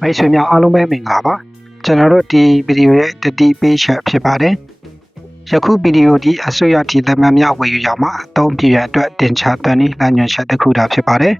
မိတ်ဆွေများအားလုံးပဲမင်္ဂလာပါကျွန်တော်တို့ဒီဗီဒီယိုရဲ့တတိပေးချက်ဖြစ်ပါတယ်ယခုဗီဒီယိုဒီအစိုးရတီလက်မှတ်များဝယ်ယူရမှာအသုံးပြရအတွက်တင်ချသွန်နည်းလမ်းညွှန်ချက်တစ်ခုတာဖြစ်ပါတယ်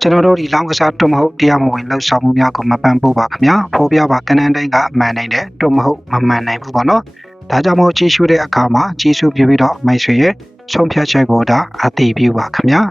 ကျွန်တော်တို့ဒီလောင်းကစားတွမဟုတ်တရားမဝင်လှုပ်ဆောင်မှုများကိုမပန်းဖို့ပါခင်ဗျာဖော်ပြပါကနန်းတိုင်းကအမှန်တိုင်းတဲ့တွမဟုတ်မမှန်နိုင်ဘူးပေါ့နော်ဒါကြောင့်မို့ကြီးစုတဲ့အခါမှာကြီးစုပြပြီးတော့မိတ်ဆွေရဲ့ဆုံးဖြတ်ချက်ကိုဒါအသေးပြုပါခင်ဗျာ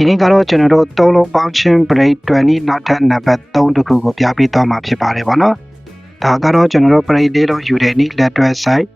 ဒီနေ့ကတော့ကျွန်တော်တို့သုံးလုံးပေါင်းချင်း break 20နောက်ထပ်နံပါတ်3တခုကိုပြပေးသွားမှာဖြစ်ပါတယ်ဗောနော်။ဒါကတော့ကျွန်တော်တို့ break လေးလုံးယူတဲ့နေ့လက်တွဲ site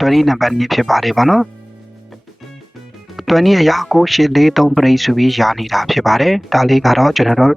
20နံပါတ်2ဖြစ်ပါတယ်ဗောနော်။20အရာကို843 break ဆိုပြီးယာနေတာဖြစ်ပါတယ်။ဒါလေးကတော့ကျွန်တော်တို့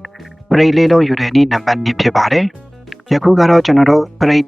break လေးလုံးယူတဲ့နေ့နံပါတ်2ဖြစ်ပါတယ်။ယခုကတော့ကျွန်တော်တို့ break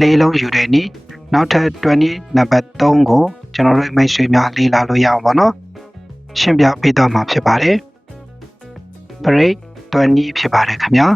လေးလုံးယူတဲ့နေ့နောက်ထပ်20နံပါတ်3ကိုကျွန်တော်တို့မိတ်ဆွေများလေ့လာလို့ရအောင်ဗောနော်။ ရှင်းပြပေးသွားမှာဖြစ်ပါတယ် break 20ဖြစ်ပါတယ်ခင်ဗျာ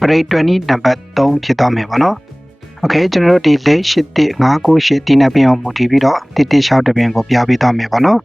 break 20နံပါတ်3ဖြစ်သွားမယ်ဗောနော် okay ကျွန်တော်တို့ဒီလေး8တိ998ဒီနပင်ကိုမူတည်ပြီးတော့တိတိ6တပင်ကိုပြပေးသွားမယ်ဗောနော်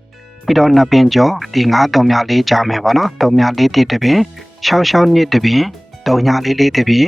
ပြီးတော့နပင်ကျော်ဒီ9 3မြ4ကြာမယ်ဗောနော်3မြ4တိတပင်6 6နှစ်တပင်3ည4 4တပင်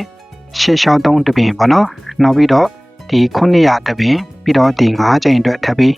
6 6 3တပင်ဗောနော်နောက်ပြီးတော့ဒီ900တပင်ပြီးတော့ဒီ9ချိန်အတွက်ထပ်ပြီး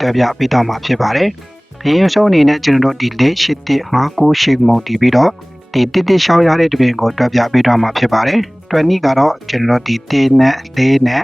တွဲပြပေးတော့မှာဖြစ်ပါတယ်။ဒီရုပ်ဆုံးအနေနဲ့ကျွန်တော်တို့ဒီလေး၈တစ်၅၉ရှိမုံတည်ပြီးတော့ဒီတစ်တစ်ရှောင်းရတဲ့တပင်ကိုတွဲပြပေးတော့မှာဖြစ်ပါတယ်။တွဲနည်းကတော့ကျွန်တော်တို့ဒီတေးနဲ့လေးနဲ့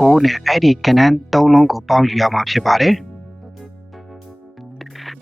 ကိုးနဲ့အဲ့ဒီကနန်း၃လုံးကိုပေါင်းယူရမှာဖြစ်ပါတယ်။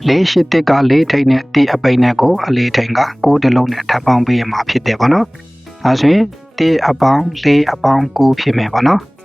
လေးရှိတစ်ကလေးထိန်နဲ့တေးအပိန်နဲ့ကိုအလေးထိန်ကကိုးတလုံးနဲ့ထပ်ပေါင်းပေးရမှာဖြစ်တယ်ဗောနော်။ဒါဆိုရင်တေးအပေါင်းလေးအပေါင်းကိုးဖြစ်မယ်ဗောနော်။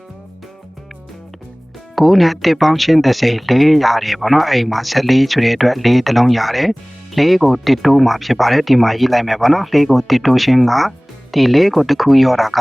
ကိုနဲ့တစ်ပေါင်းရှင်း30လေးရတယ်ဗောနော်အဲ့မှာ14ဆိုတဲ့အတွက်လေးတစ်လုံးရတယ်လေးကိုတစ်တိုးမှာဖြစ်ပါတယ်ဒီမှာရေးလိုက်မယ်ဗောနော်လေးကိုတစ်တိုးရှင်းကဒီလေးကိုတစ်ခုရောတာက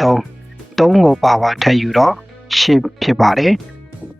3 3ကိုပါပါထည့်ယူတော့8ဖြစ်ပါတယ်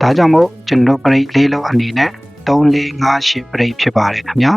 ဒါကြောင့်မို့ကျွန်တော်ပရိတ်လေးလုံးအနေနဲ့3 4 5 8ပရိတ်ဖြစ်ပါတယ်ခင်ဗျာ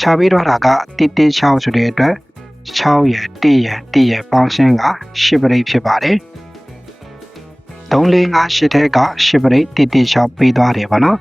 ခြားပြီးတော့တာကတစ်တစ်6ဆိုတဲ့အတွက်6ရယ်1ရယ်1ရယ်ပေါင်းရှင်းက8ပရိတ်ဖြစ်ပါတယ် 345ထဲက10ပရိတ်တိတိ6ပေးသွားတယ်ဗောနော်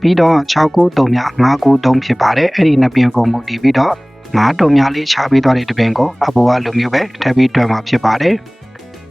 ပြီးတော့693မြ593ဖြစ်ပါတယ်အဲ့ဒီနှစ်ပင်ကိုမူတည်ပြီးတော့5တုံများလေးချပေးသွားတဲ့တပင်ကိုအပေါ်ကလိုမျိုးပဲထပ်ပြီးတွဲမှာဖြစ်ပါတယ်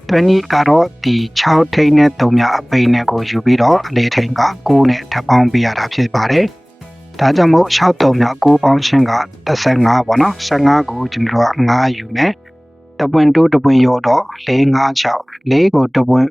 20ကတော့ဒီ6ထိန်းနဲ့3မြအပိန်နဲ့ကိုယူပြီးတော့အလေးထိန်းက9နဲ့ထပ်ပေါင်းပေးရတာဖြစ်ပါတယ်ဒါကြောင့်မို့6တုံမြ9ပေါင်းချင်းက15ပေါ့နော်15ကိုကျွန်တော်က9ယူမယ် တပွင့်တိုးတပွင့်ရောတော့456 4ကိုတပွင့်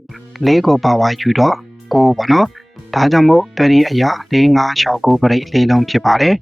4ကိုပါဝါယူတော့9ပေါ့နော်ဒါကြောင့်မို့တရီအရာ4569ပရိတ်လေးလုံးဖြစ်ပါတယ်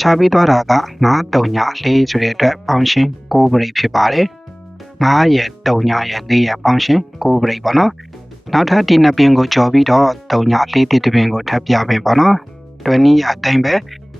ခြားပြီးသွားတာက9တုံညာ4ဆိုတဲ့အတွက်ပေါင်းရှင်း9ပရိတ်ဖြစ်ပါတယ်9ရဲ့တုံညာရဲ့4ရဲ့ပေါင်းရှင်း9ပရိတ်ပေါ့နော်နောက်ထပ်ဒီနှစ်ပင်ကိုကြော်ပြီးတော့တုံညာ4တိတပင်ကိုထပ်ပြမယ်ပေါ့နော်20ရအတိုင်းပဲ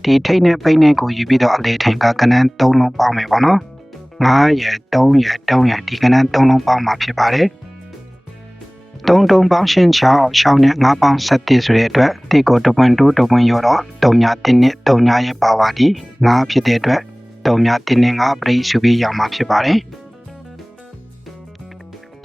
ဒီထိတ်နဲ့ပိတ်နဲ့ကိုယူပြီးတော့အလေးထိန်ကကနန်း3လုံးပေါင်းမယ်ပေါ့နော် 9ရယ်3ရယ်3ရယ်ဒီကနန်း3လုံးပေါင်းမှာဖြစ်ပါတယ်3တုံးပေါင်းရှင်း6 6နဲ့5ပေါင်း7ဆိုတဲ့အတွက်တိကိုတပွင့်တိုးတပွင့်ရောတော့3ည1နဲ့3ညရဲ့ပါဝါဒီ9ဖြစ်တဲ့အတွက်3ည1နဲ့5ပရိစုပြီးရမှာဖြစ်ပါတယ်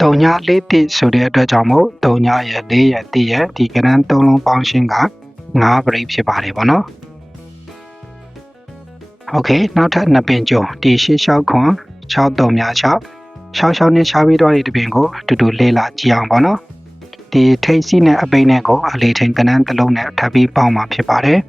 3ည4တိဆိုတဲ့အတွက်ကြောင့်မို့3ညရဲ့4ရဲ့1ရဲ့ဒီကနန်း3လုံးပေါင်းရှင်းက9ပရိဖြစ်ပါတယ်ဗောနော် โอเคနောက်ထပ်နှစ်ပင်ကျော်ဒီရှေ့လျှောက်ခွန်6တုံများ6ရှောက်ရှောက်နဲ့ရှားပြီးတော့တဲ့တပင်ကိုအတူတူလေးလာကြည့်အောင်ပေါ့နော်ဒီထိတ်စီနဲ့အပိနဲ့ကိုအလေးထိန်ကနန်းတစ်လုံးနဲ့ထပ်ပြီးပေါင်းမှာဖြစ်ပါတယ်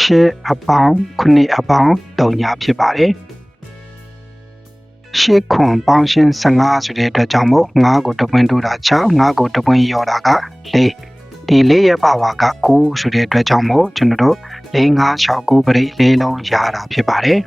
ရှစ်အပေါင်းခုနှစ်အပေါင်းတုံညာဖြစ်ပါတယ်ရှစ်ခွန်ပေါင်းရှင်း15ဆိုတဲ့အတွက်ကြောင့်မို့9ကိုတပွင့်တိုးတာ6 9ကိုတပွင့်ရောတာက4ဒီ4ရဲ့ပါဝါက9ဆိုတဲ့အတွက်ကြောင့်မို့ကျွန်တော်တို့ 4 5 6 9ပရိလေးလုံးရတာဖြစ်ပါတယ်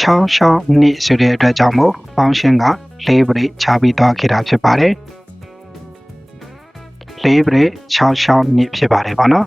ရှောင်းရှောင်းနှစ်ဆိုတဲ့အတွက်ကြောင့်မို့ပေါင်းရှင်းက၄ပရိချပြီးသွားခဲ့တာဖြစ်ပါတယ်၄ပရိ6ရှောင်းနှစ်ဖြစ်ပါတယ်ဗောနော်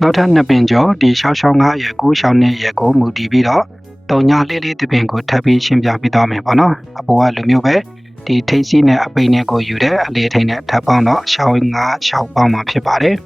နောက်ထပ်နှစ်ပင်ကျော်ဒီ6ရှောင်း9ရဲ့9ရှောင်းနှစ်ရဲ့ကိုမူတည်ပြီးတော့တုံညာလေးလေးတပင်ကိုထပ်ပြီးရှင်းပြပေးသွားမယ်ဗောနော်အပေါ်ကလူမျိုးပဲဒီထိတ်စီးနဲ့အပိန်နဲ့ကိုယူတဲ့အလေးထိန်နဲ့ထပ်ပေါင်းတော့ရှောင်း9ရှောင်းပေါင်းမှာဖြစ်ပါတယ်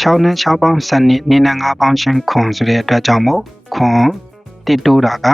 6နဲ့6ပေါင်း7နှစ်နေနဲ့9ပေါင်းချင်းခွန်ဆိုတဲ့အတွက်ကြောင့်မို့ခွန်တိတိုးတာက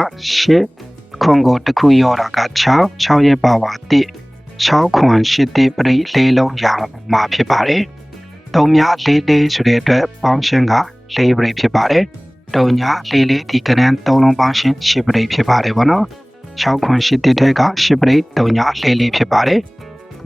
8ခွန်ကိုတစ်ခုရောတာက6 6ရဲ့ပါဝါတိ6ခွန်8တိပရိလေးလုံးရမှာဖြစ်ပါတယ်။3မြ4လေးဆိုတဲ့အတွက်ပေါင်းချင်းက4ပရိဖြစ်ပါတယ်တုံညာလေးလေးဒီကနန်းသုံးလုံးပေါင်းရှင်ရှစ်ပရိတ်ဖြစ်ပါတယ်ဗောနော်6ခွန်8တစ်ထဲကရှစ်ပရိတ်တုံညာလေးလေးဖြစ်ပါတယ်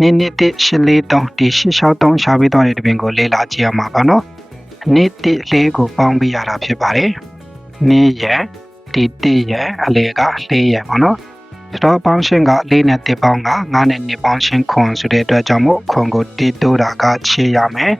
နေ့နေ့တစ်ရှစ်လေး3ဒီ663ရှားပေးသွားတဲ့တပင်ကိုလေးလာကြည့်ရမှာပါနော်နေ့တစ်လေးကိုပေါင်းပေးရတာဖြစ်ပါတယ်နေ့ရက်ဒီတစ်ရက်အလေကလေးရက်ဗောနော်ဆိုတော့ပေါင်းရှင်းက၄နဲ့တစ်ပေါင်းက9နဲ့2ပေါင်းရှင်းခွန်ဆိုတဲ့အတွက်ကြောင့်မို့ခွန်ကိုတီးတိုးတာကခြေရမယ်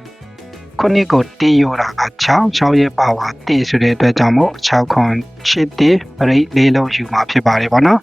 ခုနှစ်ကိုတီးရောတာက6 6ရဲ့ပါဝါတီးဆိုတဲ့အတွက်ကြောင့်မို့6ခွန်8တီးပရိတ်လေးလုံးယူမှာဖြစ်ပါတယ်ဗောနော်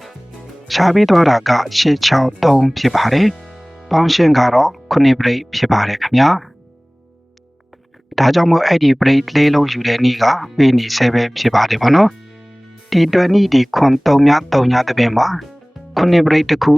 ရှားပြီးသွားတာက863ဖြစ်ပါတယ် ပေါင်းရှင်းကတော့ခုနှစ်ပရိတ်ဖြစ်ပါတယ်ခင်ဗျာဒါကြောင့်မို့အဲ့ဒီပရိတ်လေးလုံးယူတဲ့နေ့ကပေးနေ7ဖြစ်ပါတယ်ဗောနော်ဒီတွက်နေ့ဒီခွန်3ည3ညတပင်မှာခုနှစ်ပရိတ်တစ်ခု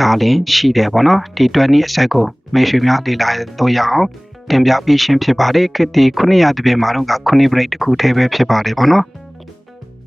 ဒါလင်းရှိတယ်ဗောနော်ဒီတွက်နေ့အဆက်ကိုမေရွှေများလေ့လာတော့ရအောင်တင်ပြပေးရှင်းဖြစ်ပါတယ်ခစ်ဒီခုနှစ်ရတပင်မှာတော့ကခုနှစ်ပရိတ်တစ်ခုထဲပဲဖြစ်ပါတယ်ဗောနော်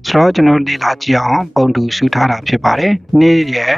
ဆိုတော့ကျွန်တော်လေ့လာကြည့်အောင်ပုံတူရှုထားတာဖြစ်ပါတယ်နေ့ရက်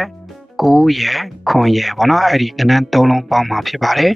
9ရက်ခွန်ရက်ဗောနော်အဲ့ဒီကနန်း3လုံးပေါင်းမှာဖြစ်ပါတယ်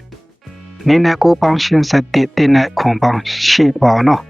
နေ့နဲ့9ပေါင်းရှင်း7တင်းနဲ့ခွန်ပေါင်း10ပေါ့နော်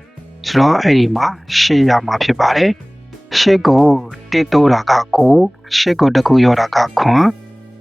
ဆိုတော့အဲ့ဒီမှာ10ရမှာဖြစ်ပါတယ်ရှစ်ကိုတိတိုးတာကကိုရှစ်ကိုတစ်ခုရောတာကခွန်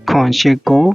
ခွန်ရှစ်ကို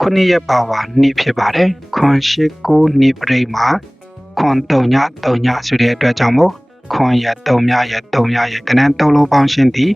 ခုနှစ်ရက်ပါဝါနှစ်ဖြစ်ပါတယ်ခွန်ရှစ်ကိုနှစ်ပြိမှာခွန်3ည3ညဆိုတဲ့အတွက်ကြောင့်မို့ခွန်ရက်3ညရက်3ညရက်ကနန်း3လုံးပေါင်းရှင်းသည်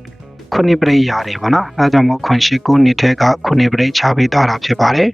ခုနှစ်ပြိရတယ်ဗောနော်အဲဒါကြောင့်မို့ခွန်ရှစ်ကိုနှစ်ထဲကခုနှစ်ပြိချပေးသွားတာဖြစ်ပါတယ်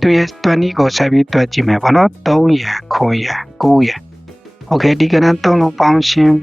သူရဲ့20ကိုဆက်ပြီးတွက်ကြည့်မယ်ဗောနော်3ရက်ခွန်ရက်9ရက်โอเคဒီကနန်း3လုံးပေါင်းရှင်း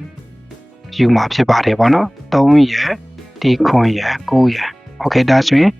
ယူမှာဖြစ်ပါတယ်ဗောနော်3ရက်ဒီခွန်ရက်9ရက်โอเคဒါဆိုရင်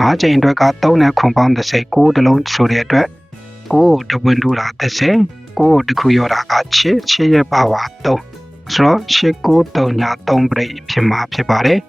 5ချိန်အတွက်က3နဲ့ခွန်ပေါင်း30 9တလုံးဆိုတဲ့အတွက်9ကိုတပွင့်ထူတာ30 9ကိုတစ်ခုရောတာက6 6ရက်ပါဝါ3 ဆိုတော့8 9 3ညာ3ပရိဖြစ်မှာဖြစ်ပါတယ်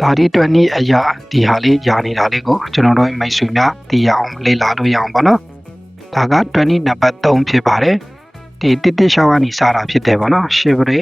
ဒါဒီတွက်နည်းအရာဒီဟာလေးယာနေတာလေးကိုကျွန်တော်တို့မိတ်ဆွေများသိရအောင်လေ့လာလို့ရအောင်ပေါ့နော်ဒါကတွက်နည်းနံပါတ်3ဖြစ်ပါတယ်ဒီတစ်တစ်6ကနေစတာဖြစ်တယ်ပေါ့နော်ရှစ်ပရိ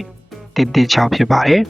တစ်တစ်6ဖြစ်ပါတယ်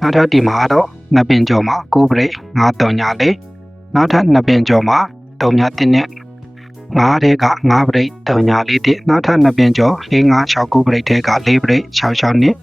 နောက်ထပ်ဒီမှာတော့နှစ်ပင်ကျော်မှာ9ပရိ9 3ညာလေးနောက်ထပ်နှစ်ပင်ကျော်မှာ3ညာ1နဲ့ 9တဲ့က9ပရိ3ညာလေးတစ်နောက်ထပ်နှစ်ပင်ကျော်4 5 6 9ပရိတဲ့က4ပရိ6 6နှစ်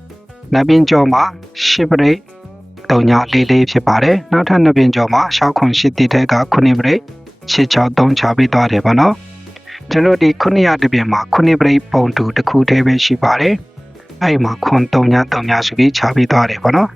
နှစ်ပင်ကျော်မှာ10ပရိ3ညာလေးလေးဖြစ်ပါတယ်နောက်ထပ်နှစ်ပင်ကျော်မှာ6ခွန်10တစ်တဲ့က9ပရိ6 6 3ချပေးသွားတယ်ပေါ့နော်ကျွန်တော်ဒီ900တပြင်မှာ9ပရိပုံတူတစ်ခုတည်းပဲရှိပါတယ်အဲ့ဒီမှာခွန်3ည3ညဆိုပြီးချပေးသွားတယ်ပေါ့နော်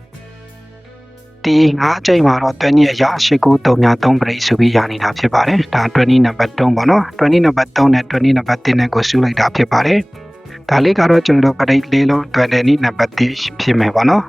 ဒီ9ချိန်မှာတော့20အရာ89 3ည3ပရိဆိုပြီးရနေတာဖြစ်ပါတယ်ဒါ20နံပါတ်3ပေါ့နော်20နံပါတ်3နဲ့20နံပါတ်1နဲ့ကိုစုလိုက်တာဖြစ်ပါတယ်ဒါလေးကတော့ကျွန်တော်တို့ပရိလေးလုံး20နီးနံပါတ်1ဖြစ်မယ်ပေါ့နော်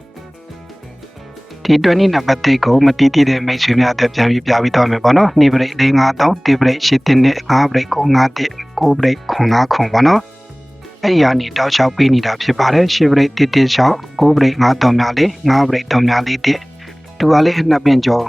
ဒီ20နံပါတ်1ကိုမတီးတီးတဲ့မိတ်ဆွေများအတွက်ပြန်ပြီးပြပြီးတော့မယ်ပေါ့နော်နေပရိ4 5 3တေပရိ8တင်နဲ့5ပရိ9 5တက်9ပရိ9 5ခွန်ပေါ့နော်အဲ့ဒီကနေတောက်လျှောက်ပေးနေတာဖြစ်ပါတယ်ရှစ်ပရိ1 1 6 9ပရိ5 3များလေး5ပရိ3များလေးတက် တူကလေးနှစ်ပင်ကျော်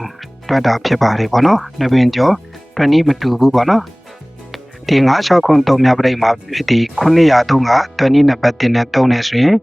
တွက်တာဖြစ်ပါတယ်ပေါ့နော်နှစ်ပင်ကျော်တွက်နည်းမတူဘူးပေါ့နော်ဒီ96ခွန်3များပရိမှာဒီ900တုံးကတွက်နည်းနံပါတ်1နဲ့3နဲ့ဆိုရင်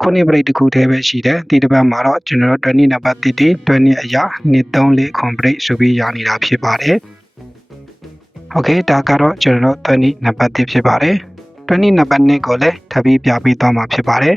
ခုနှစ်ပရိတစ်ခုတည်းပဲရှိတယ်ဒီတစ်ပတ်မှာတော့ကျွန်တော်တို့20နံပါတ်1 20အရာ234ခွန်ပရိဆိုပြီးရနေတာဖြစ်ပါတယ်โอเคဒါကတော့ကျွန်တော်တို့20နံပါတ်1ဖြစ်ပါတယ်20နံပါတ်2ကိုလည်းထပ်ပြီးပြပေးသွားမှာဖြစ်ပါတယ်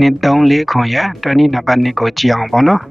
234ခွန်ရ20နံပါတ်2ကိုကြည့်အောင်ပေါ့နော်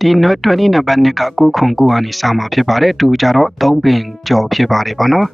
ဒီ20နံပါတ်2က9ခွန်9ကနေစမှာဖြစ်ပါတယ်တူကြတော့3ပင်ကျော်ဖြစ်ပါတယ်ပေါ့နော်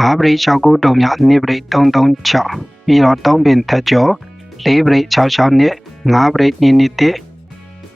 5ပရိတ်69တုံမြ2ပရိတ်336ပြီးတော့3ပင်ထက်ကျော်4ပရိတ်66နဲ့5ပရိတ်2နှစ်တစ်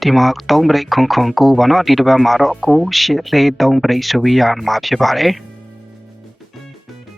ဒီမှာ3ပရိတ်ခွန်ခွန်9ပေါ့နော်ဒီတစ်ပတ်မှာတော့9 8 4 3ပရိတ်ဆိုပြီးရမှာဖြစ်ပါတယ်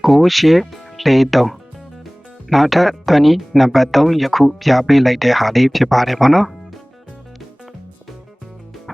9 8 4 3နောက်ထပ်20နံပါတ်3ယခုပြပေးလိုက်တဲ့ဟာလေးဖြစ်ပါတယ်ပေါ့နော်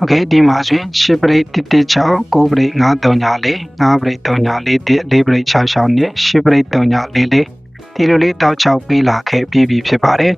โอเคဒီမှာဆိုရင်10ပရိတ်116 9ပရိတ်9 3ညာလေး9ပရိတ်3ညာလေး4ပရိတ်66နဲ့10ပရိတ်3ညာလေးလေးဒီလိုလေးတောက်6ပေးလာခဲ့ပြီးပြီဖြစ်ပါတယ်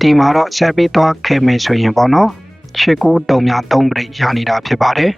ဒီမှာတော့ဆက်ပြီးသွားခဲ့မယ်ဆိုရင်ပေါ့နော်89 3ညာ3ပရိတ်ရနေတာဖြစ်ပါတယ်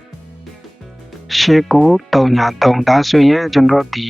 89 3ညာ3ဒါဆိုရင်ကျွန်တော်ဒီ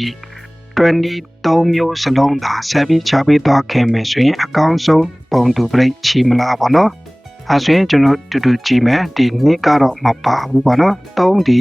23မျိုးစလုံးသာဆက်ပြီးချပေးသွားခဲ့မယ်ဆိုရင်အကောင်းဆုံးပုံတူပရိတ်ချီမလားပေါ့နော် အဲဆိုရင်ကျွန်တော်တူတူကြည့်မယ်ဒီနှစ်ကတော့မပါဘူးပေါ့နော်3ဒီ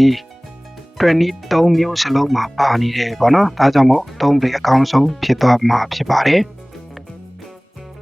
23မျိုးစလုံးမှာပါနေတယ်ပေါ့နော်ဒါကြောင့်မို့3 break အကောင်းဆုံးဖြစ်သွားမှာဖြစ်ပါတယ်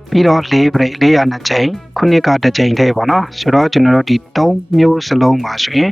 ပြီးတော့4 break 402ကြိမ်ခုနှစ်ကတစ်ကြိမ်သေးပေါ့နော်ဆိုတော့ကျွန်တော်တို့ဒီ3မျိုးစလုံးမှာဆိုရင်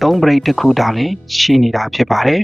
3 break တစ်ခုတောင်လည်းရှိနေတာဖြစ်ပါတယ်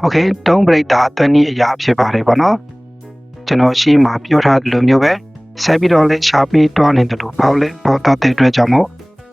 โอเค3 break ဒါအသွင်းနည်းအရာဖြစ်ပါတယ်ပေါ့နော်ကျွန်တော်ရှေ့မှာပြောထားသလိုမျိုးပဲ ဆက်ပြီးတော့လည်းရှားပြီးတွားနေတယ်လို့ပေါ့လေပေါ့တတ်တဲ့အတွက်ကြောင့်မို့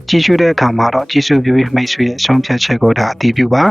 ကြည့်ရှုတဲ့အခါမှာတော့ကြည့်ရှုပြုပြီးမိတ်ဆွေရဲ့ဆုံးဖြတ်ချက်ကိုဒါအတည်ပြုပါ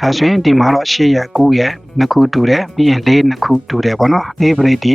ဒါဆိုရင်ဒီမှာတော့8ရက်9ရက်နှစ်ခုတူတယ်ပြီးရင်4နှစ်ခုတူတယ်ပေါ့နော်၄ break ဒီ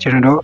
ကျွန်တော်တို့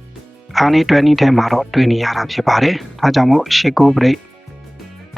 အားနေ20ထဲမှာတော့တွေ့နေရတာဖြစ်ပါတယ်ဒါကြောင့်မို့8 9 break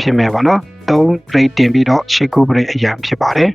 ဖြစ်မယ်ပေါ့နော်3 break တင်ပြီးတော့8 9 break အရန်ဖြစ်ပါတယ်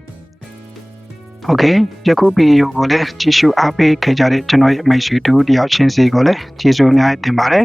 โอเคယခုဗီဒီယိုကိုလည်းကြည့်ရှုအားပေးခဲ့ကြတဲ့ကျွန်တော်ရဲ့မိတ်ဆွေတို့တယောက်ချင်းစီကိုလည်းကျေးဇူးအများကြီးတင်ပါတယ်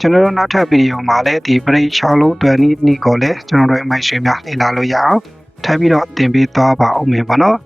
ကျွန်တော်တို့နောက်ထပ်ဗီဒီယိုမှာလည်းဒီ break 6လုံးတွယ်နီးနီးကိုလည်းကျွန်တော်တို့အမိုက်ရွှေများလေ့လာလို့ရအောင်ထပ်ပြီးတော့သင်ပေးသွားပါဦးမယ်ပေါ့နော်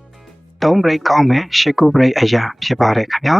3 break ကောင်းမယ်10ခု break အရာဖြစ်ပါတယ်ခင်ဗျာ